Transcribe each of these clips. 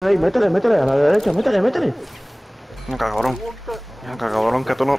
Ahí, métele, métele, a la derecha, métele, métele. Venga, cabrón. Venga, cabrón, que tú no.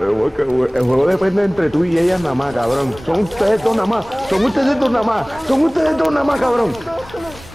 El juego, depende entre tú y ellas nada más, cabrón. Son ustedes dos nada más. Son ustedes dos nada más. Son ustedes dos nada más, cabrón.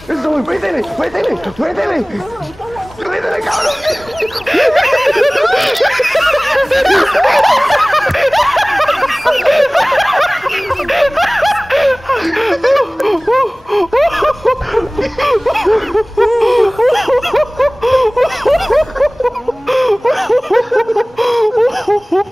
Eso, métele, métele, métele. Métele, cabrón.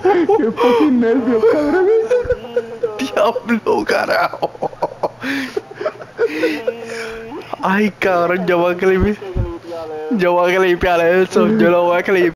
Qué fucking nervios, cabrón. Diablo, carajo. Ay, cabrón, yo voy a clipear. Yo voy a clipear eso. Yo lo voy a clipear.